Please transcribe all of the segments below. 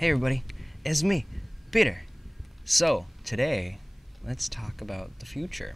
Hey everybody, it's me, Peter. So, today, let's talk about the future.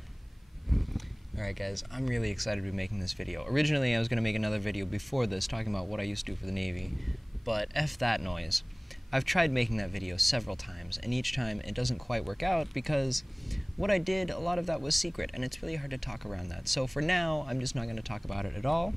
Alright guys, I'm really excited to be making this video. Originally I was going to make another video before this talking about what I used to do for the Navy, but F that noise. I've tried making that video several times, and each time it doesn't quite work out because what I did, a lot of that was secret, and it's really hard to talk around that. So for now, I'm just not going to talk about it at all,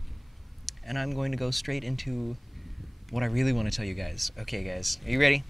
and I'm going to go straight into what I really want to tell you guys. Okay, guys, are you ready?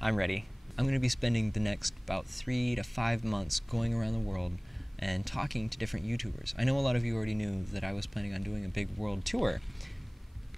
I'm ready. I'm going to be spending the next about three to five months going around the world and talking to different YouTubers. I know a lot of you already knew that I was planning on doing a big world tour,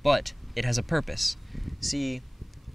but it has a purpose. See,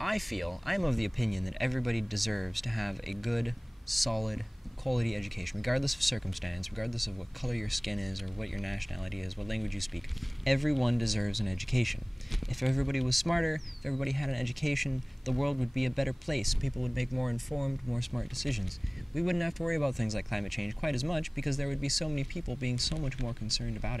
I feel, I'm of the opinion that everybody deserves to have a good, solid, quality education, regardless of circumstance, regardless of what color your skin is or what your nationality is, what language you speak. Everyone deserves an education. If everybody was smarter, if everybody had an education, the world would be a better place. People would make more informed, more smart decisions. We wouldn't have to worry about things like climate change quite as much because there would be so many people being so much more concerned about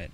it.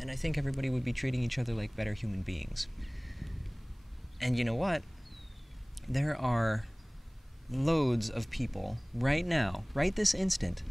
And I think everybody would be treating each other like better human beings. And you know what? There are loads of people right now, right this instant,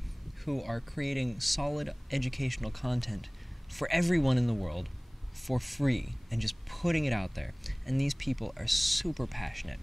who are creating solid educational content for everyone in the world for free and just putting it out there. And these people are super passionate.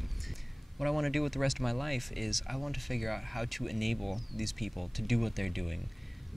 What I want to do with the rest of my life is I want to figure out how to enable these people to do what they're doing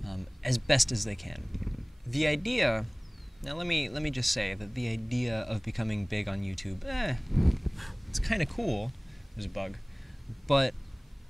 um, as best as they can. The idea, now let me let me just say that the idea of becoming big on YouTube, eh, it's kind of cool. There's a bug but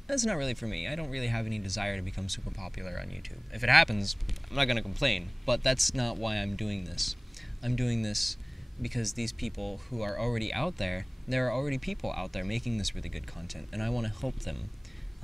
that's not really for me. I don't really have any desire to become super popular on YouTube. If it happens, I'm not going to complain, but that's not why I'm doing this. I'm doing this because these people who are already out there, there are already people out there making this really good content, and I want to help them.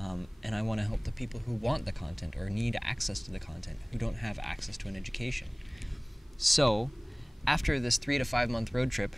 Um, and I want to help the people who want the content or need access to the content, who don't have access to an education. So, after this three to five month road trip,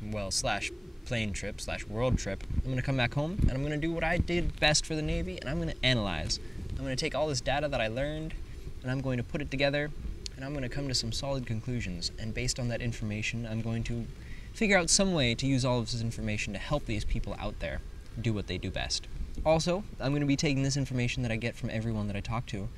well, slash plane trip slash world trip, I'm gonna come back home and I'm gonna do what I did best for the Navy and I'm gonna analyze. I'm gonna take all this data that I learned and I'm going to put it together and I'm gonna come to some solid conclusions. And based on that information, I'm going to figure out some way to use all of this information to help these people out there do what they do best. Also, I'm going to be taking this information that I get from everyone that I talk to,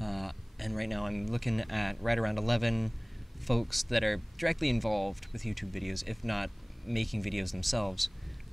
uh, and right now I'm looking at right around 11 folks that are directly involved with YouTube videos, if not making videos themselves,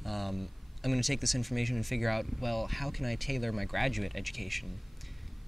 um, I'm going to take this information and figure out, well, how can I tailor my graduate education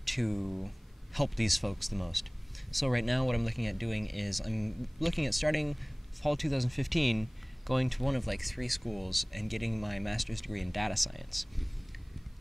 to help these folks the most? So right now what I'm looking at doing is I'm looking at starting fall 2015 going to one of like three schools and getting my master's degree in data science.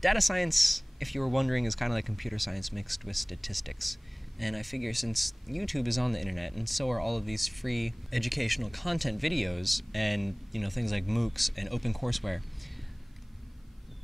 Data science, if you were wondering, is kind of like computer science mixed with statistics. And I figure since YouTube is on the internet and so are all of these free educational content videos and you know things like MOOCs and OpenCourseWare,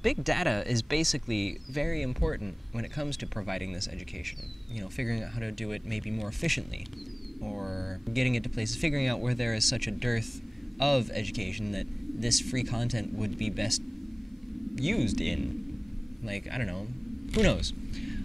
big data is basically very important when it comes to providing this education. You know, figuring out how to do it maybe more efficiently or getting it to places, figuring out where there is such a dearth of education that this free content would be best used in. Like, I don't know, who knows?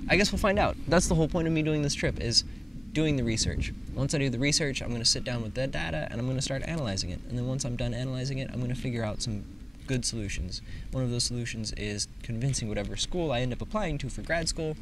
I guess we'll find out. That's the whole point of me doing this trip is doing the research. Once I do the research, I'm going to sit down with that data and I'm going to start analyzing it. And then once I'm done analyzing it, I'm going to figure out some good solutions. One of those solutions is convincing whatever school I end up applying to for grad school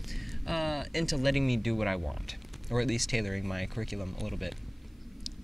uh, into letting me do what I want, or at least tailoring my curriculum a little bit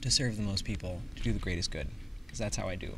to serve the most people, to do the greatest good, because that's how I do.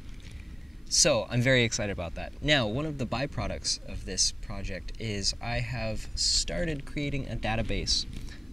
So I'm very excited about that. Now, one of the byproducts of this project is I have started creating a database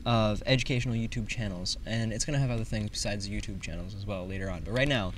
of educational YouTube channels, and it's going to have other things besides YouTube channels as well later on. But right now,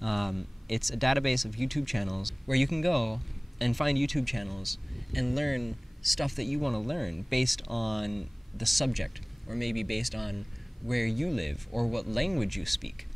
um, it's a database of YouTube channels where you can go and find YouTube channels and learn stuff that you want to learn based on the subject, or maybe based on where you live or what language you speak.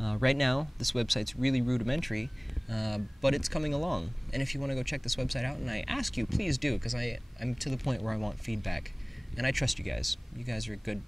Uh, right now, this website's really rudimentary, uh, but it's coming along. And if you want to go check this website out, and I ask you, please do, because I I'm to the point where I want feedback. And I trust you guys. You guys are a good,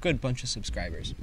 good bunch of subscribers.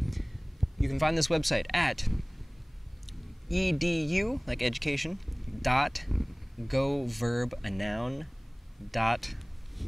You can find this website at edu, like education, dot go verb a noun dot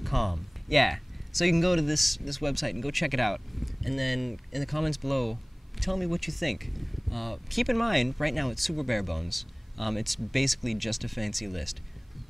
com. Yeah. So you can go to this this website and go check it out. And then in the comments below, tell me what you think. Uh, keep in mind, right now it's super bare bones. Um, it's basically just a fancy list.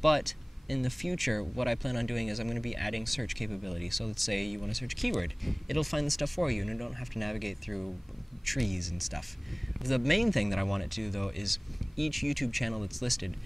But in the future, what I plan on doing is I'm going to be adding search capability. So let's say you want to search keyword, it'll find the stuff for you, and you don't have to navigate through trees and stuff. The main thing that I want it to do, though, is each YouTube channel that's listed,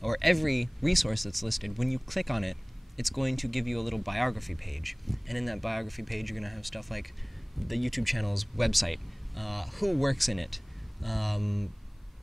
or every resource that's listed, when you click on it, it's going to give you a little biography page. And in that biography page, you're going to have stuff like the YouTube channel's website, uh, who works in it, um,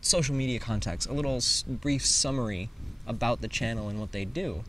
social media contacts, a little brief summary about the channel and what they do.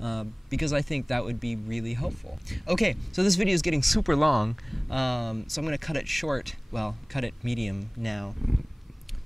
Uh, because I think that would be really helpful. Okay, so this video is getting super long, um, so I'm going to cut it short, well, cut it medium now,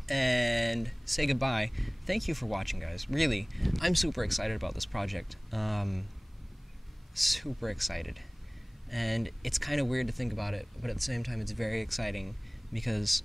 and say goodbye. Thank you for watching, guys. Really, I'm super excited about this project. Um, super excited. And it's kind of weird to think about it, but at the same time, it's very exciting because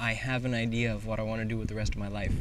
I have an idea of what I want to do with the rest of my life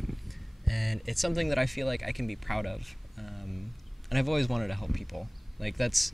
and it's something that I feel like I can be proud of. Um, and I've always wanted to help people. Like that's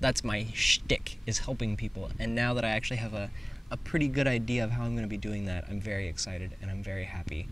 that's my shtick is helping people. And now that I actually have a a pretty good idea of how I'm going to be doing that, I'm very excited and I'm very happy.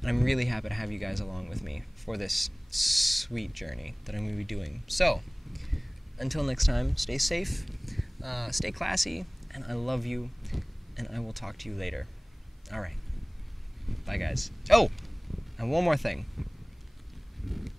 And I'm really happy to have you guys along with me for this sweet journey that I'm going to be doing. So, until next time, stay safe, uh, stay classy, and I love you, and I will talk to you later. All right. Bye, guys. Oh! And one more thing.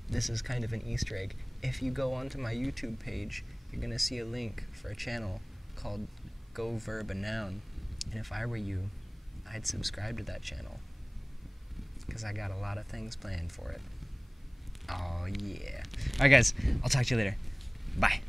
This is kind of an Easter egg. If you go onto my YouTube page, you're going to see a link for a channel called Go Verb a Noun. And if I were you, I'd subscribe to that channel. Because I got a lot of things planned for it. Oh, yeah. Alright, guys. I'll talk to you later. Bye.